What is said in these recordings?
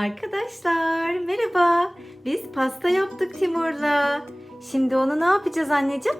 Arkadaşlar merhaba. Biz pasta yaptık Timur'la. Şimdi onu ne yapacağız anneciğim?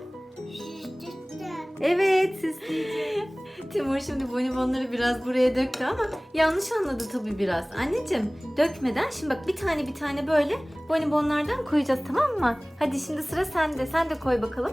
Evet süsleyeceğiz. Timur şimdi bonibonları biraz buraya döktü ama yanlış anladı tabii biraz. Anneciğim dökmeden şimdi bak bir tane bir tane böyle bonibonlardan koyacağız tamam mı? Hadi şimdi sıra sende. Sen de koy bakalım.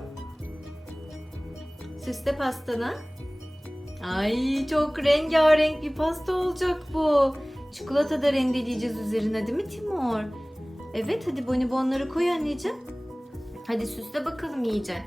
Süsle pastanı. Ay çok rengarenk bir pasta olacak bu. Çikolata da rendeleyeceğiz üzerine değil mi Timur? Evet hadi bonibonları koy anneciğim. Hadi süsle bakalım iyice.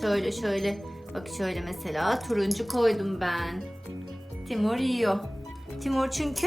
Şöyle şöyle. Bak şöyle mesela turuncu koydum ben. Timur yiyor. Timur çünkü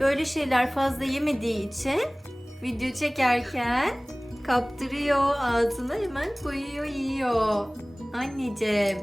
böyle şeyler fazla yemediği için video çekerken kaptırıyor ağzına hemen koyuyor yiyor. Anneciğim.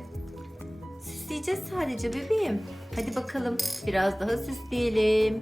Süsleyeceğiz sadece bebeğim. Hadi bakalım biraz daha süsleyelim.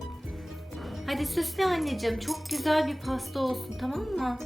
Hadi süsle anneciğim. Çok güzel bir pasta olsun tamam mı?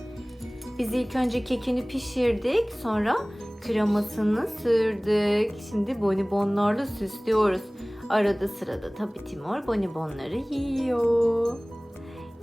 Biz ilk önce kekini pişirdik. Sonra kremasını sürdük. Şimdi bonibonlarla süslüyoruz. Arada sırada tabii Timur bonibonları yiyor.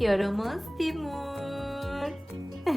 Yaramaz Timur.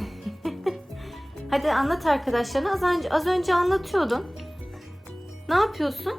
Hadi anlat arkadaşlarına. Az önce, az önce anlatıyordun. Ne yapıyorsun?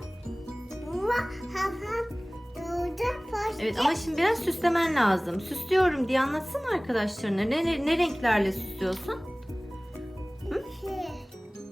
Evet ama şimdi biraz süslemen lazım. Süslüyorum diye anlatsana arkadaşlarına. Ne, ne, ne renklerle süslüyorsun?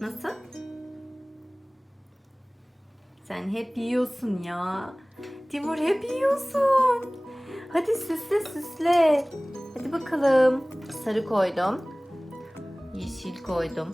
Nasıl? Sen hep yiyorsun ya. Timur hep yiyorsun. Hadi süsle süsle. Hadi bakalım. Sarı koydum. Yeşil koydum.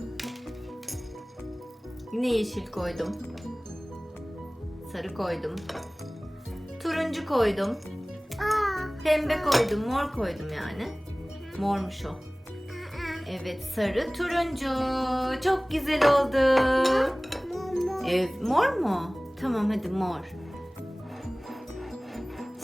Yine yeşil koydum. Sarı koydum. Turuncu koydum. Pembe koydum, mor koydum yani. Mormuş o. Evet, sarı, turuncu. Çok güzel oldu. Evet, mor mu? Tamam hadi mor.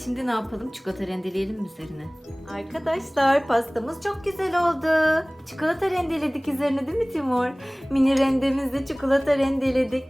Şimdi ne yapalım? Çikolata rendeleyelim mi üzerine? Arkadaşlar pastamız çok güzel oldu. Çikolata rendeledik üzerine değil mi Timur? Mini rendemizde çikolata rendeledik.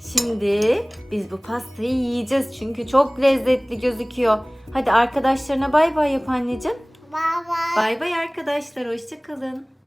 Şimdi biz bu pastayı yiyeceğiz çünkü çok lezzetli gözüküyor. Hadi arkadaşlarına bay bay yap anneciğim. Bye bye. Bay bay arkadaşlar hoşçakalın.